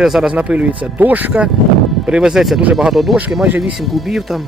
вже зараз напилюється дошка, привезеться дуже багато дошки, майже 8 кубів там.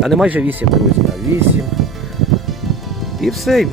А не майже 8, друзі, а 8. І все.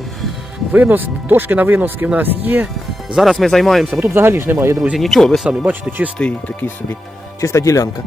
Винос, дошки на виноски в нас є. Зараз ми займаємося, бо тут взагалі ж немає, друзі, нічого, ви самі бачите, чистий такий собі, чиста ділянка.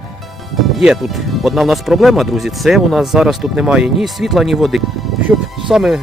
Є тут одна в нас проблема, друзі, це у нас зараз тут немає ні світла, ні води. Щоб саме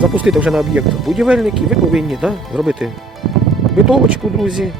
запустити вже на об'єкт будівельників, ви повинні да, зробити битовочку, друзі.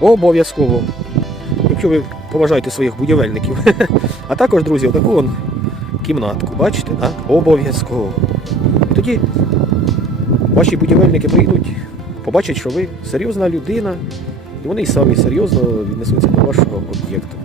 Обов'язково. Якщо ви поважаєте своїх будівельників. А також, друзі, отаку вон кімнатку, бачите, так? Обов'язково. Тоді ваші будівельники прийдуть, побачать, що ви серйозна людина, і вони й самі серйозно віднесуться до вашого об'єкту.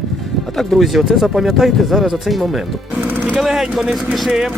А так, друзі, оце запам'ятайте зараз оцей момент. Тільки легенько не спішимо.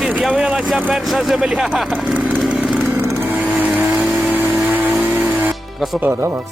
Друзі, з'явилася перша земля. Красота, да, Макс?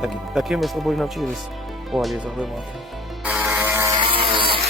Так, таким ми з тобою навчились олі заливати.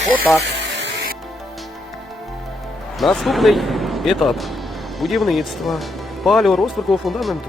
Отак. Наступний етап будівництва паліо розтворкового фундаменту.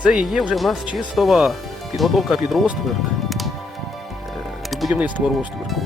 Це і є вже в нас чистова підготовка під розтвір, е, під будівництво розтвірку.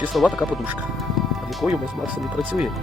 Чистова така подушка, якою ми з Максом і працюємо.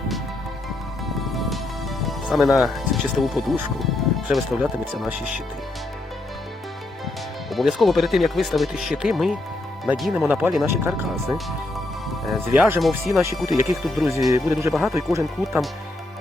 Саме на цю чистову подушку вже виставлятимуться наші щити. Обов'язково перед тим, як виставити щити, ми надінемо на палі наші каркаси. Е, Зв'яжемо всі наші кути, яких тут, друзі, буде дуже багато, і кожен кут там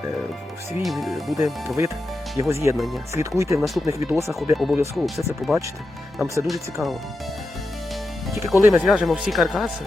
е, в свій буде вид його з'єднання. Слідкуйте в наступних відосах, обов'язково все це побачите. Там все дуже цікаво. Тільки коли ми зв'яжемо всі каркаси,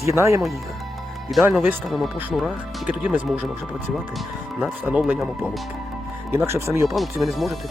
з'єднаємо їх, ідеально виставимо по шнурах, тільки тоді ми зможемо вже працювати над встановленням опалубки. Інакше в самій опалубці ви не зможете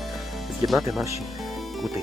з'єднати наші кути.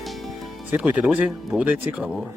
Слідкуйте, друзі, буде цікаво.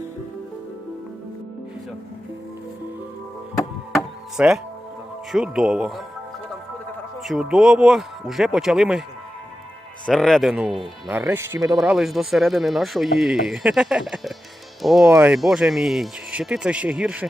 Все? Чудово. Чудово. Уже почали ми середину. Нарешті ми добрались до середини нашої. Ой, боже мій. Щити це ще гірше,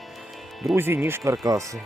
друзі, ніж каркаси.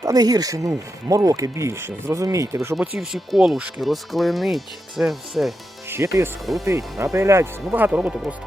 Та не гірше, ну, мороки більше. Зрозумійте, щоб оці всі колушки розклинить, це все. Щити скрутить, напилять. Ну багато роботи просто.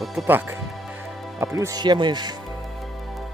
От то так. А плюс ще ми ж,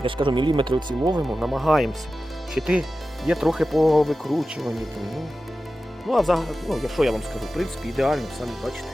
я ж кажу, міліметри оці ловимо, намагаємося. Щити є трохи по викручуванні. Ну, ну а взагалі, ну, що я вам скажу, в принципі, ідеально, самі бачите.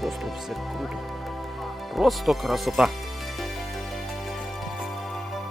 Просто все круто. Просто красота.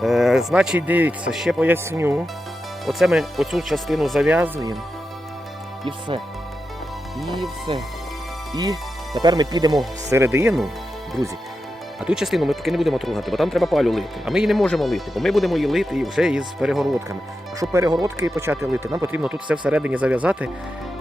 Е, значить, дивіться, ще поясню. Оце ми оцю частину зав'язуємо. І все. І все. І тепер ми підемо всередину, друзі. А ту частину ми поки не будемо трогати, бо там треба палю лити. А ми її не можемо лити, бо ми будемо її лити вже із перегородками. А щоб перегородки почати лити, нам потрібно тут все всередині зав'язати.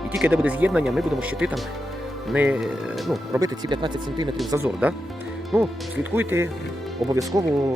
І тільки де буде з'єднання, ми будемо щити там не ну, робити ці 15 см зазор. Да? Ну, слідкуйте, обов'язково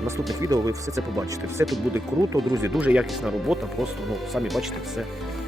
в наступних відео ви все це побачите. Все тут буде круто, друзі, дуже якісна робота, просто ну, самі бачите все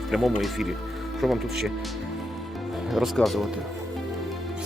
в прямому ефірі. Що вам тут ще розказувати?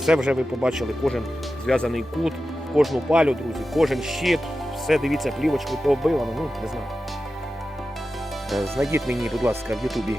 Все вже ви побачили, кожен зв'язаний кут, кожну палю, друзі, кожен щит, все дивіться, плівочкою пооббивано, ну не знаю. Е, Знайдіть мені, будь ласка, в Ютубі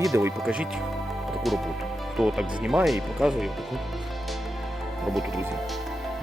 відео і покажіть таку роботу. Хто так знімає і показує таку роботу, друзі.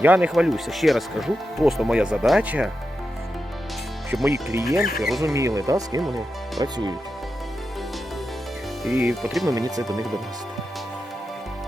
Я не хвалюся, ще раз кажу, просто моя задача, щоб мої клієнти розуміли, да, з ким вони працюють. І потрібно мені це до них донести.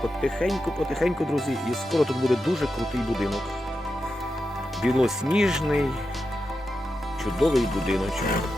Потихеньку, потихеньку, друзі, і скоро тут буде дуже крутий будинок. Білосніжний, чудовий будиночок.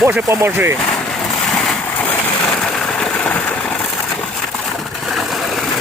Боже, поможи!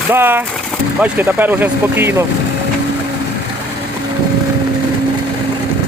Да, бачите, тепер уже спокійно.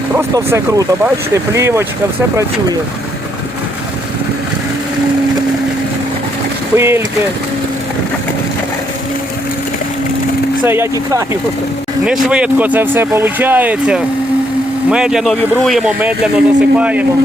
Просто все круто, бачите, плівочка, все працює. Шпильки. Все, я тікаю. Не швидко це все виходить. Медляно вібруємо, медляно засипаємо.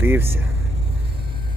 Бетончик.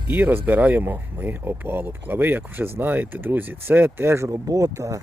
І розбираємо ми опалубку. А ви, як вже знаєте, друзі, це теж робота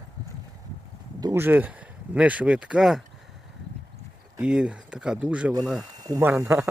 дуже не швидка і така дуже вона кумарна.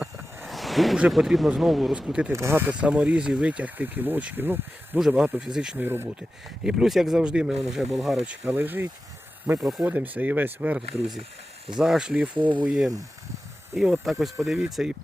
Дуже потрібно знову розкрутити багато саморізів, витягти кілочки. Ну, дуже багато фізичної роботи. І плюс, як завжди, ми вже болгарочка лежить. Ми проходимося і весь верх, друзі, зашліфовуємо. І от так ось подивіться, і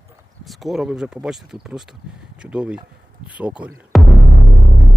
скоро ви вже побачите тут просто чудовий цоколь.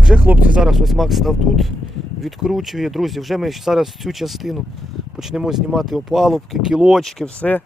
Вже хлопці зараз ось Макс став тут, відкручує, друзі. Вже ми зараз цю частину почнемо знімати опалубки, кілочки, все.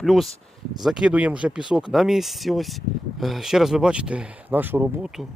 Плюс закидуємо вже пісок на місці. Ось. Е, Ще раз ви бачите нашу роботу.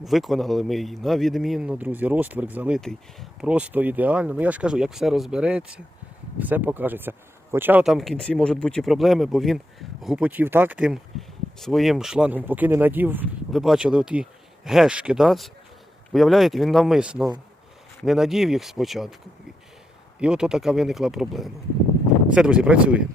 Виконали ми її на відмінно, друзі. Ростверк залитий просто ідеально. Ну я ж кажу, як все розбереться, все покажеться. Хоча там в кінці можуть бути і проблеми, бо він гупотів так тим своїм шлангом, поки не надів, ви бачили оті гешки, да? Уявляєте, він навмисно не надів їх спочатку. І ото така виникла проблема. Все, друзі, працює.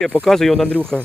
Я показую он Андрюха.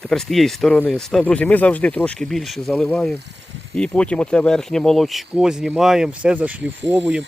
Тепер з тієї сторони став. Друзі, ми завжди трошки більше заливаємо. І потім оце верхнє молочко знімаємо, все зашліфовуємо.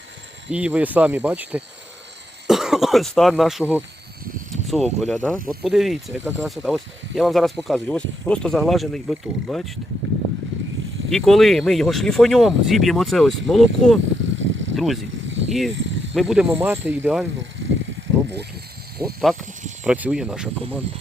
І ви самі бачите стан нашого цоколя. Да? От подивіться, яка красота. Ось я вам зараз показую. Ось просто заглажений бетон, бачите? І коли ми його шліфонем, зіб'ємо це ось молоко, друзі, і ми будемо мати ідеальну роботу. От так працює наша команда.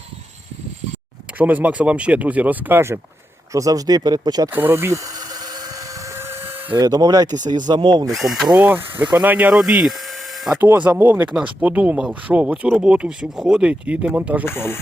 Що ми з Максом вам ще, друзі, розкажемо, що завжди перед початком робіт е, домовляйтеся із замовником про виконання робіт. А то замовник наш подумав, що в цю роботу всю входить і демонтаж опалу.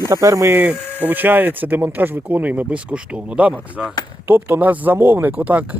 І тепер ми, виходить, демонтаж виконуємо безкоштовно, да, Макс? Да. Тобто наш замовник, отак,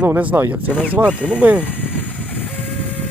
ну не знаю, як це назвати, ну ми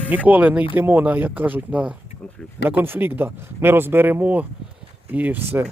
ніколи не йдемо на, як кажуть, на, Конфлікт. на конфлікт, да. ми розберемо і все.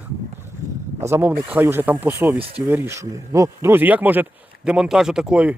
А замовник хай уже там по совісті вирішує. Ну, друзі, як може демонтаж такої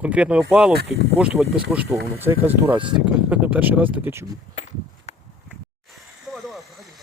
конкретної опалубки коштувати безкоштовно? Це якась дурастика. Перший раз таке чую.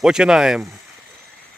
Починаємо.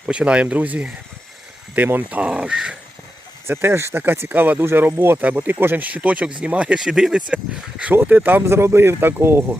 Починаємо, друзі. Демонтаж. Це теж така цікава дуже робота, бо ти кожен щиточок знімаєш і дивишся, що ти там зробив такого.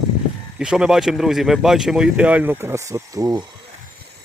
І що ми бачимо, друзі? Ми бачимо ідеальну красоту.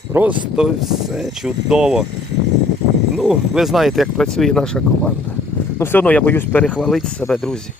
Просто все чудово. Ну, ви знаєте, як працює наша команда. Ну, все одно я боюсь перехвалити себе, друзі.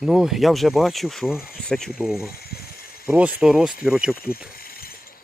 Ну, я вже бачу, що все чудово. Просто розтвірочок тут.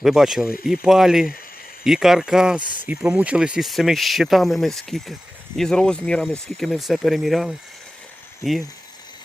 Ви бачили і палі, і каркас, і промучились із цими щитами ми скільки, і з розмірами, скільки ми все переміряли. І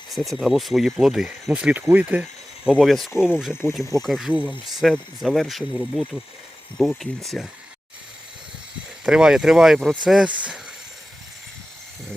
все це дало свої плоди. Ну, слідкуйте, обов'язково вже потім покажу вам все, завершену роботу до кінця. Триває, триває процес.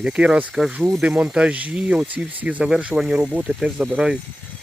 Який раз кажу, демонтажі, оці всі завершувальні роботи теж забирають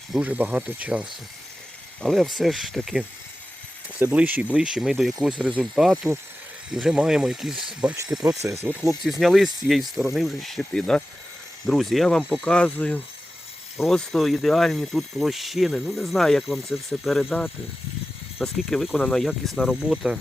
дуже багато часу. Але все ж таки, все ближче і ближче ми до якогось результату і вже маємо якісь, бачите, процеси. От хлопці зняли з цієї сторони вже щити. Да? Друзі, я вам показую просто ідеальні тут площини. Ну не знаю, як вам це все передати. Наскільки виконана якісна робота.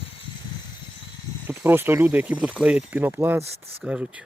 Тут просто люди, які будуть клеїти пінопласт, скажуть,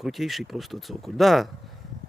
крутіший просто цоколь. Да,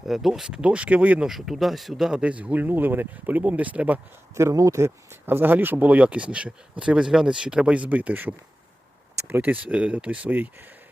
е, дошки видно, що туди-сюди десь гульнули вони. По-любому десь треба тернути. А взагалі, щоб було якісніше. Оцей весь глянець ще треба і збити, щоб пройтись е, той своєю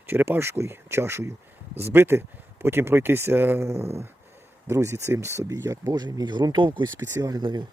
черепашкою, чашею, збити, потім пройтися, е, друзі, цим собі, як Боже мій, ґрунтовкою спеціальною.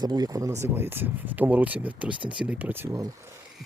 Забув, як вона називається. В тому році ми в Тростянці не працювали.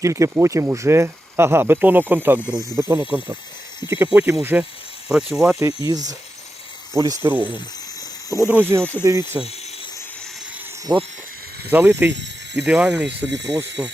Тільки потім уже. Ага, бетоноконтакт, друзі, бетоноконтакт. І тільки потім уже працювати із полістиролом. Тому, друзі, оце дивіться. От залитий ідеальний собі просто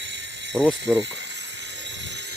розтворок.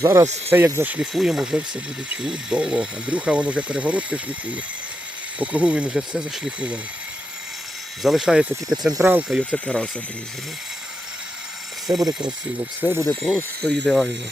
Зараз все як зашліфуємо, вже все буде чудово. Андрюха він вже перегородки шліфує. По кругу він вже все зашліфував. Залишається тільки централка і оце тераса, друзі. Ну, все буде красиво, все буде просто ідеально.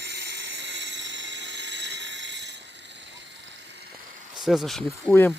Все зашліфуємо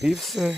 і все.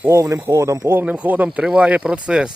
Повним ходом, повним ходом триває процес.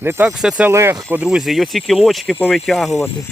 Не так все це легко, друзі. І оці кілочки повитягувати.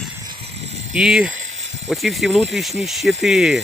І оці всі внутрішні щити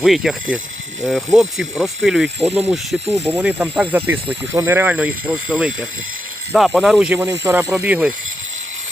витягти. Е, Хлопці розпилюють по одному щиту, бо вони там так затиснуті, що нереально їх просто витягти. Да, по наружі вони вчора пробігли.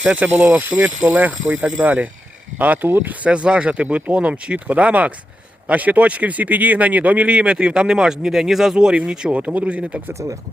Все це було швидко, легко і так далі. А тут все зажати бетоном чітко, да, Макс? А щиточки всі підігнані до міліметрів, там нема ж ніде ні зазорів, нічого. Тому, друзі, не так все це легко.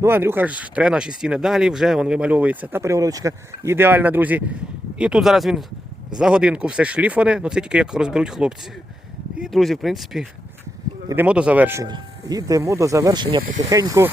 Ну, Андрюха ж тре наші стіни далі, вже він вимальовується. Та перегородочка ідеальна, друзі. І тут зараз він за годинку все шліфане, ну це тільки як розберуть хлопці. І, друзі, в принципі, йдемо до завершення. Йдемо до завершення потихеньку.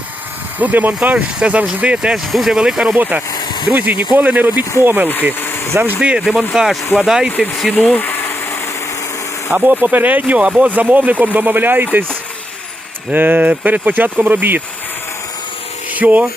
Ну, демонтаж це завжди теж дуже велика робота. Друзі, ніколи не робіть помилки. Завжди демонтаж вкладайте в ціну. Або попередньо, або з замовником домовляєтесь е, перед початком робіт. Що?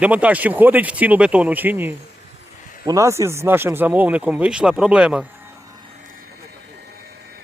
Демонтаж чи входить в ціну бетону, чи ні? У нас із нашим замовником вийшла проблема.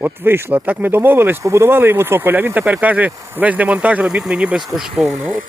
От вийшла. Так ми домовились, побудували йому цоколь, а він тепер каже, весь демонтаж робіть мені безкоштовно. От,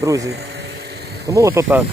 друзі. Тому от отак.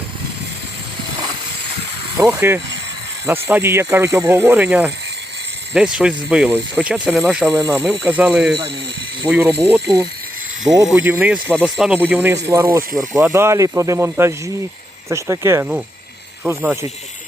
Трохи на стадії, як кажуть, обговорення десь щось збилось. Хоча це не наша вина. Ми вказали свою роботу до будівництва, до стану будівництва розтверку. А далі про демонтажі. Це ж таке, ну, що значить?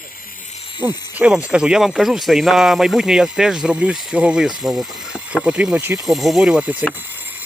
Ну, що я вам скажу? Я вам кажу все, і на майбутнє я теж зроблю з цього висновок, що потрібно чітко обговорювати цей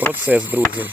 процес, друзі.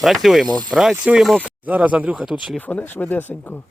Працюємо, працюємо. Зараз Андрюха тут шліфоне швидесенько.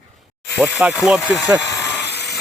От так хлопці все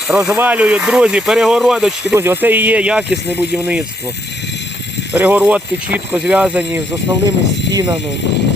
розвалюють, друзі, перегородочки, друзі. Оце і є якісне будівництво. Перегородки чітко зв'язані з основними стінами.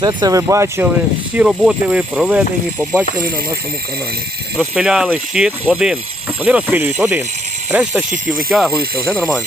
Все це ви бачили, всі роботи ви проведені, побачили на нашому каналі. Розпиляли щит один. Вони розпилюють один. Решта щитів витягуються, вже нормально.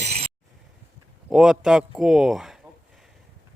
Отако.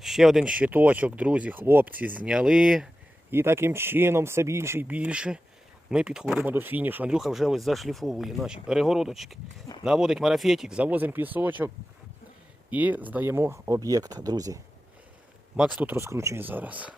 Ще один щиточок, друзі, хлопці зняли. І таким чином все більше і більше. Ми підходимо до фінішу. Андрюха вже ось зашліфовує наші перегородочки. Наводить марафетик, завозимо пісочок і здаємо об'єкт, друзі. Макс тут розкручує зараз.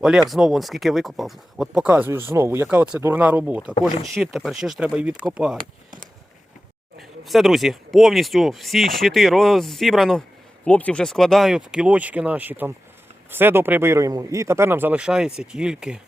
Олег знову он скільки викопав. От показуєш знову, яка оце дурна робота. Кожен щит тепер ще ж треба і відкопати. Все, друзі, повністю всі щити розібрано. Хлопці вже складають кілочки наші там. Все доприбируємо. І тепер нам залишається тільки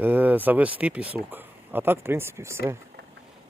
е, завести пісок. А так, в принципі, все.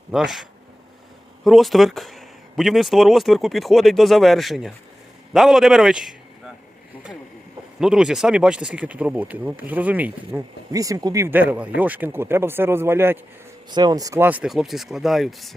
Наш розтверк. Будівництво розтверку підходить до завершення. Да, Володимирович? Ну, друзі, самі бачите, скільки тут роботи. Ну, зрозумійте. Ну, 8 кубів дерева, Йошкінко, треба все розваляти, все он скласти, хлопці складають все.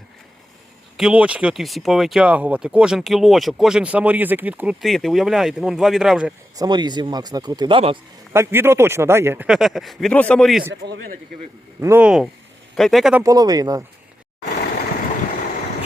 Кілочки оті всі повитягувати, кожен кілочок, кожен саморізик відкрутити. Уявляєте? Ну, два відра вже саморізів Макс накрутив. Да, Макс? Так, відро точно, да, є? Відро саморізів. Це половина тільки викрутила. Ну, ка- яка там половина?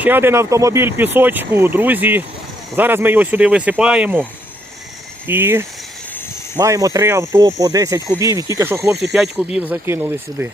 Ще один автомобіль пісочку, друзі. Зараз ми його сюди висипаємо. І маємо три авто по 10 кубів. І тільки що хлопці 5 кубів закинули сюди.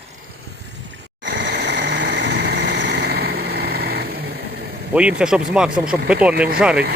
Боїмося, щоб з Максом, щоб бетон не вжарить.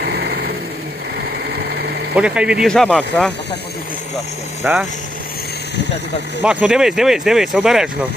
Може хай від'їжджа Макс, а? Да? Макс, ну дивись, дивись, дивись, обережно.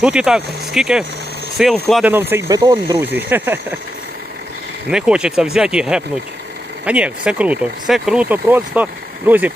Тут і так, скільки сил вкладено в цей бетон, друзі. Не хочеться взяти і гепнути. А ні, все круто. Все круто, просто, друзі,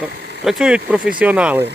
працюють професіонали.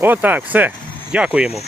Отак, все. Дякуємо.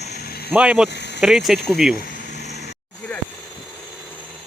Маємо 30 кубів.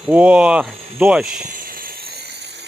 О, дощ.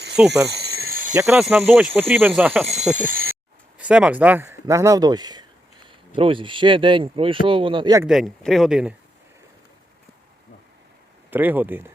Супер. Якраз нам дощ потрібен зараз. Все, Макс, да? Нагнав дощ. Друзі, ще день пройшов у нас. Як день? Три години. Три години.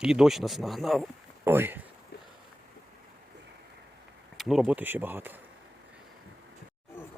І дощ нас нагнав. Ой. Ну, роботи ще багато.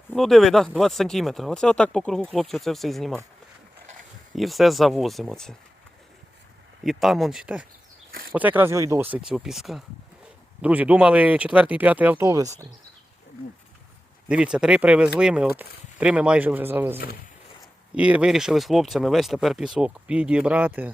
Ну, диви, да? 20 сантиметрів. Оце отак по кругу хлопців це все знімав. І все завозимо це. І там он читає. Оце якраз його й досить цього піска. Друзі, думали четвертий, п'ятий авто везти. Дивіться, три привезли ми, от три ми майже вже завезли. І вирішили з хлопцями весь тепер пісок підібрати.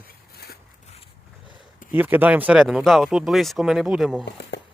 І вкидаємо всередину. Да, отут близько ми не будемо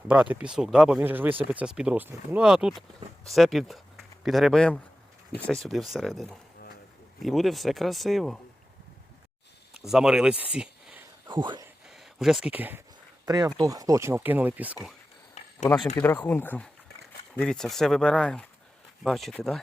брати пісок, да, бо він же ж висипеться з під розтвору. Ну а тут все під підгребемо і все сюди всередину. І буде все красиво. Заморились всі. Хух. Вже скільки? Три авто точно вкинули піску. По нашим підрахункам. Дивіться, все вибираємо. Бачите. Да?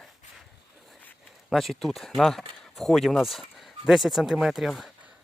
Значить тут на вході в нас 10 см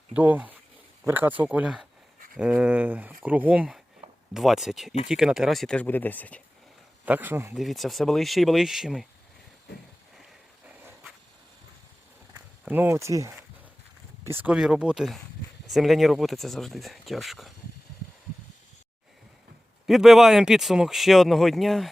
до верха цоколя. Е, кругом 20. І тільки на терасі теж буде 10. Так що дивіться, все ближче і ближче ми. Ну, ці піскові роботи, земляні роботи це завжди тяжко. Підбиваємо підсумок ще одного дня.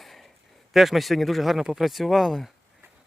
Теж ми сьогодні дуже гарно попрацювали.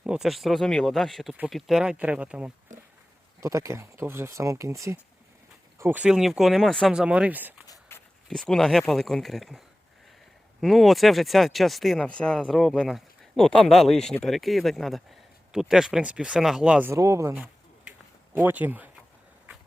Ну, це ж зрозуміло, да? ще тут попідтирати треба там. То таке, то вже в самому кінці. Хух, сил ні в кого нема, сам заморився. Піску нагепали конкретно. Ну, оце вже ця частина вся зроблена. Ну, там, да, лишні перекидати треба. Тут теж, в принципі, все на глаз зроблено. Потім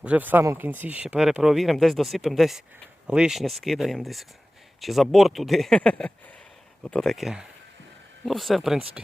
вже в самому кінці ще перепровіримо, десь досипемо, десь лишнє скидаємо, десь чи забор туди. Ото таке. Ну, все, в принципі.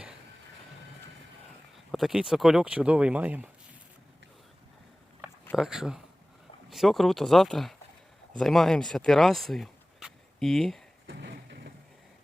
Отакий цокольок чудовий маємо. Так що все круто. Завтра займаємося терасою і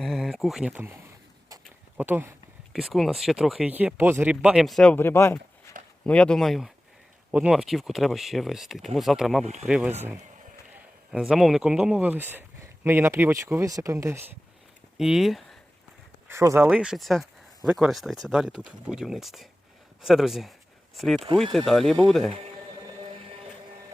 е, кухня там. Ото піску у нас ще трохи є, позгрібаємо, все обгрібаємо. Ну я думаю, одну автівку треба ще везти, тому завтра, мабуть, привеземо. З замовником домовились, ми її на плівочку висипемо десь. І що залишиться, використається далі тут в будівництві. Все, друзі, слідкуйте, далі буде.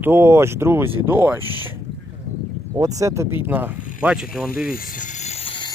Дощ, друзі, дощ. Оце то бідна. Бачите, вон дивіться.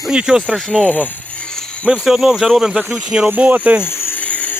Ну нічого страшного. Ми все одно вже робимо заключні роботи.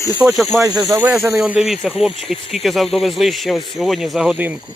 Пісочок майже завезений, он дивіться, хлопчики, скільки довезли ще ось сьогодні за годинку.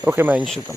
Трохи менше там.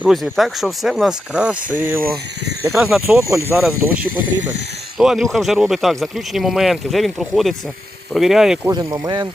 Друзі, так що все в нас красиво. Якраз на цоколь зараз дощі потрібен. То Андрюха вже робить так, заключні моменти, вже він проходиться, провіряє кожен момент.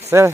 Все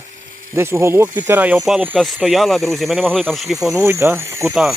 десь уголок підтирає, опалубка стояла, друзі. Ми не могли там шліфонути да, в кутах.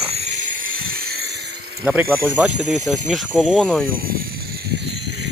Наприклад, ось бачите, дивіться, ось між колоною,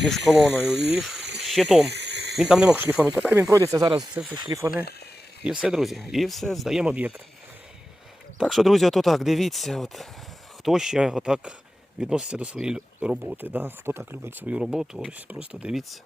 між колоною і щитом. Він там не мог шліфонути. Тепер він пройдеться зараз, це все шліфоне. І все, друзі. І все, здаємо об'єкт. Так що, друзі, ото так, дивіться, от, хто ще отак відноситься до своєї роботи. Да? Хто так любить свою роботу, ось просто дивіться.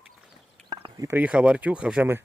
І приїхав Артюха, вже ми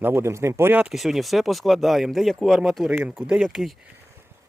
наводимо з ним порядки. Сьогодні все поскладаємо, де яку арматуринку, де який,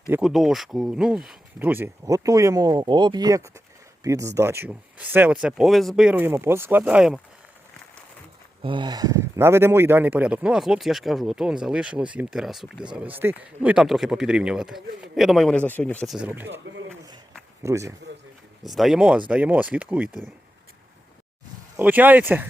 яку дошку. Ну, друзі, готуємо об'єкт під здачу. Все оце повизбируємо, поскладаємо. Наведемо ідеальний порядок. Ну, а хлопці, я ж кажу, то он залишилось їм терасу туди завести. Ну і там трохи попідрівнювати. Я думаю, вони за сьогодні все це зроблять. Друзі, здаємо, здаємо, слідкуйте. Получається?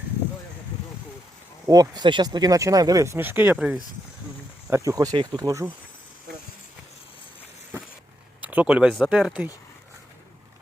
О, все, зараз тоді починаємо. Дивись, мішки я привіз. Артюх, ось я їх тут ложу. Цоколь весь затертий.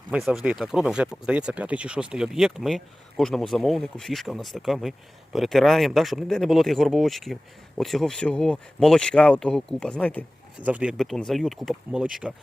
Ми завжди так робимо. Вже, здається, п'ятий чи шостий об'єкт. Ми кожному замовнику, фішка в нас така, ми перетираємо, да, щоб ніде не було тих горбочків, оцього всього, молочка, отого купа. Знаєте, завжди як бетон зальють, купа молочка.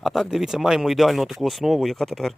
А так, дивіться, маємо ідеальну таку основу, яка тепер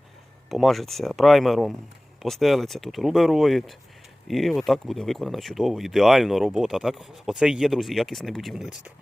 помажеться праймером, постелиться тут рубероїд. І отак буде виконана чудово, ідеально робота. Так? Оце і є, друзі, якісне будівництво.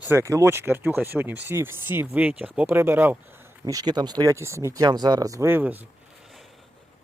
Все, кілочки, Артюха сьогодні всі, всі витяг, поприбирав. Мішки там стоять із сміттям, зараз вивезу.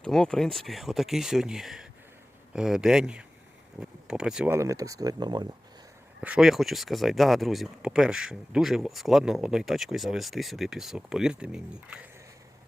Тому, в принципі, отакий сьогодні е, день. Попрацювали ми, так сказати, нормально. Що я хочу сказати? Да, друзі, по-перше, дуже складно одною тачкою завести сюди пісок. Повірте мені.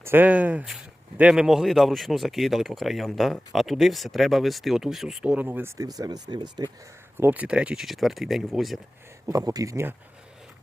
Це де ми могли, да, вручну закидали по краям, да? а туди все треба вести, оту всю сторону вести, все вести, вести. Хлопці третій чи четвертий день возять, ну там по півдня.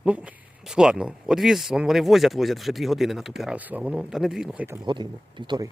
Ну, складно. Одвіз, вони возять, возять вже дві години на ту терасу, а воно, та не дві, ну хай там годину, півтори.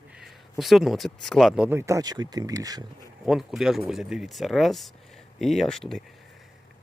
Ну все одно, це складно, одною тачкою тим більше. Вон куди аж возять, дивіться, раз і аж туди.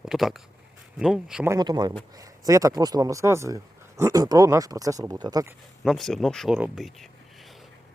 Ото так. Ну, що маємо, то маємо. Це я так просто вам розказую про наш процес роботи. А так нам все одно що робити.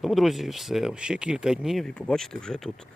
Тому, друзі, все. Ще кілька днів і побачите вже тут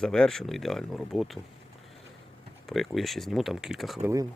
завершену ідеальну роботу, про яку я ще зніму там кілька хвилин.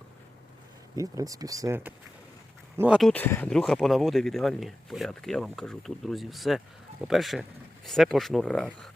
І, в принципі, все. Ну, а тут Андрюха понаводив ідеальні порядки. Я вам кажу, тут, друзі, все. По-перше, все по шнурах.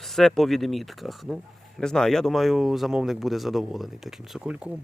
Все по відмітках. Ну, не знаю, я думаю, замовник буде задоволений таким цокольком.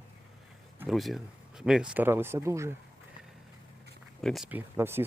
Друзі, ми старалися дуже. В принципі, на всі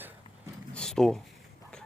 100.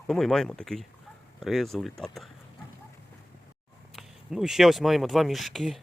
Тому і маємо такий результат. Ну і ще ось маємо два мішки.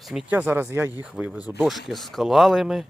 Сміття зараз я їх вивезу. Дошки склали ми.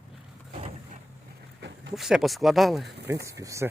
Ну, все поскладали, в принципі, все.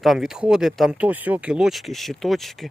Там відходи, там то, сьо, кілочки, щиточки.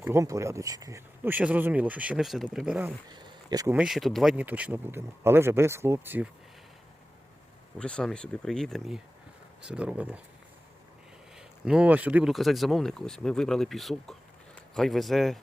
Кругом порядочки. Ну, ще зрозуміло, що ще не все доприбирали. Я ж кажу, ми ще тут два дні точно будемо. Але вже без хлопців. Вже самі сюди приїдемо і все доробимо. Ну, а сюди буду казати замовнику, ось ми вибрали пісок. Хай везе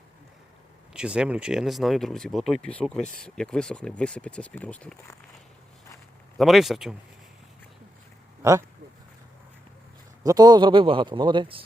чи землю, чи я не знаю, друзі, бо той пісок весь, як висохне, висипеться з-під розтворку. Заморився Артем? А? Зато зробив багато, молодець.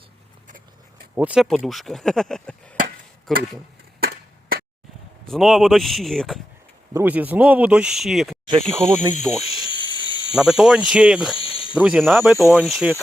Оце подушка. Круто. Знову дощик. Друзі, знову дощик. Який холодний дощ. На бетончик. Друзі, на бетончик.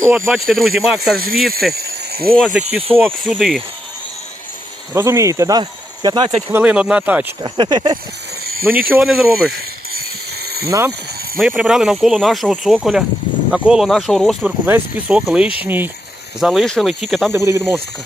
От, бачите, друзі, Макс аж звідти возить пісок сюди. Розумієте, да? 15 хвилин одна тачка. ну нічого не зробиш. Нам ми прибрали навколо нашого цоколя, навколо нашого розтворку весь пісок лишній. Залишили тільки там, де буде відмостка.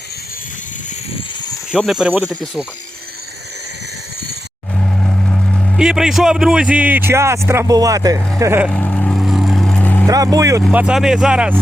Щоб не переводити пісок. І прийшов, друзі, час трамбувати. Трамбують пацани зараз.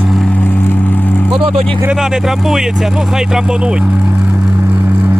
Воно то ніхрена не трамбується, ну хай трамбонуть.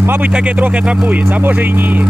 Мабуть, таке трохи трамбується, а може і ні.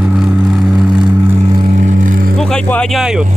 Ну, хай поганяють.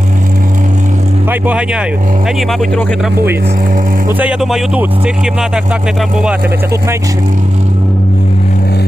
Хай поганяють. Та ні, мабуть, трохи трамбується. Ну це я думаю тут. В цих кімнатах так не трамбуватиметься, тут менше.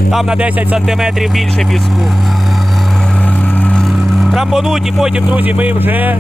Там на 10 сантиметрів більше піску. Трамбонуть і потім, друзі, ми вже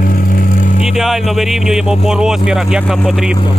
ідеально вирівнюємо по розмірах, як нам потрібно.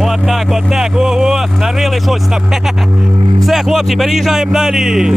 Отак, отак, ого, нарили щось там. Все, хлопці, переїжджаємо далі.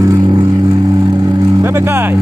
Вимикай.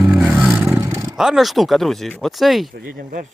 Гарна штука, друзі. Оцей.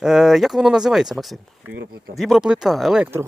Е, як воно називається, Максим? Європлита. Віброплита, електро.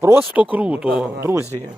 Просто круто, друзі.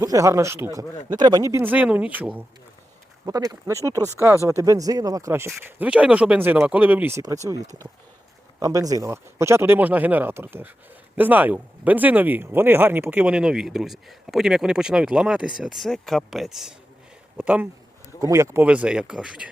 Дуже гарна штука. Не треба ні бензину, нічого. Бо там як почнуть розказувати, бензинова краще. Звичайно, що бензинова, коли ви в лісі працюєте, то там бензинова. Хоча туди можна генератор теж. Не знаю, бензинові, вони гарні, поки вони нові, друзі. А потім, як вони починають ламатися, це капець. От там кому як повезе, як кажуть.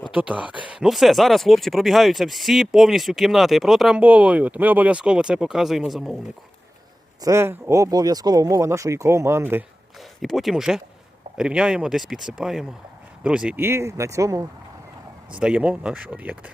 Ото так. Ну все, зараз хлопці пробігаються всі повністю кімнати, протрамбовують. Ми обов'язково це показуємо замовнику. Це обов'язкова умова нашої команди. І потім уже рівняємо, десь підсипаємо. Друзі, і на цьому здаємо наш об'єкт.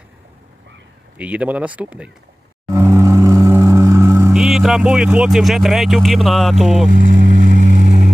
І їдемо на наступний. І трамбують хлопці вже третю кімнату.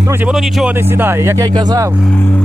Друзі, воно нічого не сідає, як я й казав.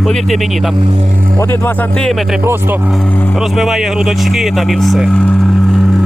Повірте мені, там 1-2 сантиметри просто розбиває грудочки там і все.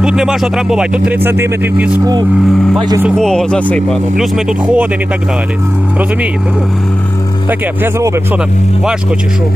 Тут нема що трамбувати, тут 30 сантиметрів піску, майже сухого засипано. Плюс ми тут ходимо і так далі. Розумієте? Ну, таке, вже зробимо, що нам важко чи що.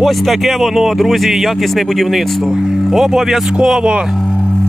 Ось таке воно, друзі, якісне будівництво. Обов'язково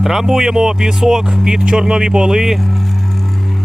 трамбуємо пісок під чорнові поли.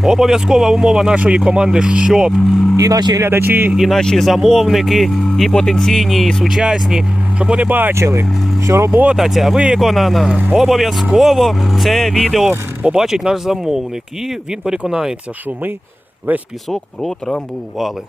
Обов'язкова умова нашої команди, щоб і наші глядачі, і наші замовники, і потенційні, і сучасні, щоб вони бачили, що робота ця виконана. Обов'язково це відео побачить наш замовник. І він переконається, що ми весь пісок протрамбували.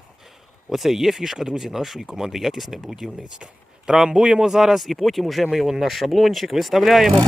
Оце є фішка, друзі, нашої команди якісне будівництво. Трамбуємо зараз, і потім уже ми його на наш шаблончик виставляємо.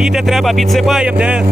І де треба, підсипаємо, де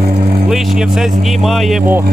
лишнє все знімаємо.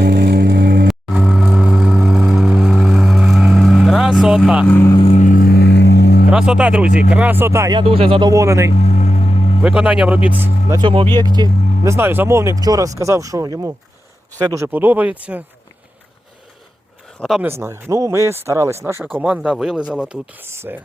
Красота. Красота, друзі, красота. Я дуже задоволений виконанням робіт на цьому об'єкті. Не знаю, замовник вчора сказав, що йому все дуже подобається. А там не знаю. Ну, ми старались, наша команда вилизала тут все,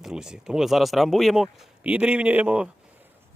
друзі. Тому зараз рамбуємо, підрівнюємо.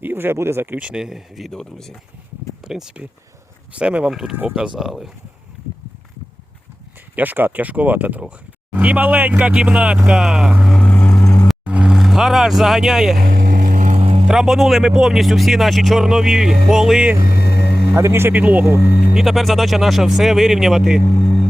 І вже буде заключне відео, друзі. В принципі, все ми вам тут показали. Тяжка, тяжковата трохи. І маленька кімнатка. Гараж заганяє. Трамбанули ми повністю всі наші чорнові поли, а верніше підлогу. І тепер задача наша все вирівнювати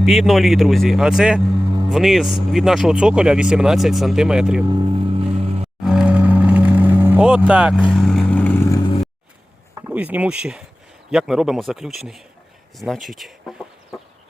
під нолі, друзі. А це вниз від нашого цоколя 18 сантиметрів. Отак. Ну і зніму ще, як ми робимо заключний, значить,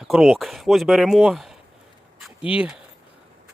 крок. Ось беремо і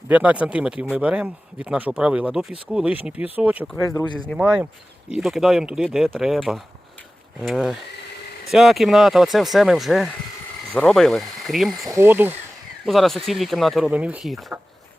19 сантиметрів ми беремо від нашого правила до піску, лишній пісочок, весь, друзі, знімаємо і докидаємо туди, де треба. Е, ця кімната, оце все ми вже зробили. Крім входу. Ну, зараз оці дві кімнати робимо і вхід.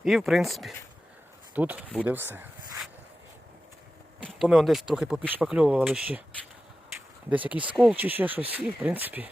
І, в принципі, тут буде все. То ми он десь трохи попішпакльовували ще десь якийсь скол чи ще щось. І, в принципі,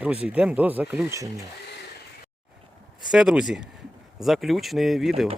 друзі, йдемо до заключення. Все, друзі, заключне відео.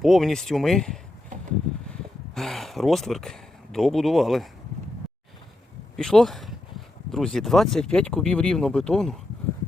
Повністю ми розтверк добудували. Пішло, друзі, 25 кубів рівно бетону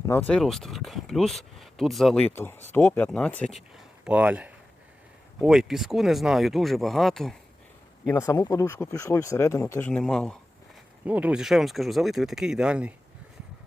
на оцей розтверк. Плюс тут залито 115 паль. Ой, піску не знаю, дуже багато. І на саму подушку пішло, і всередину теж немало. Ну, друзі, що я вам скажу, залитий такий ідеальний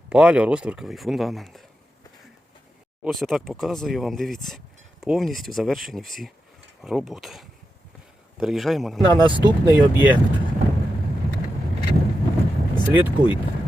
палеорозтверковий фундамент. Ось отак показую вам, дивіться, повністю завершені всі роботи. Переїжджаємо на, на наступний об'єкт. Слідкуйте.